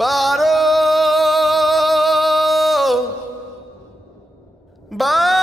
bottle. Bottle.